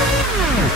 Hmm.